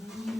Mm-hmm.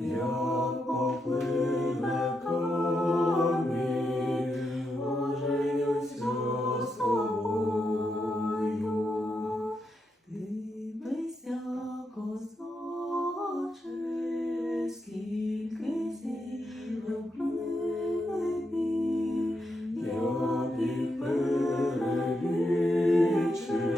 Я поплив.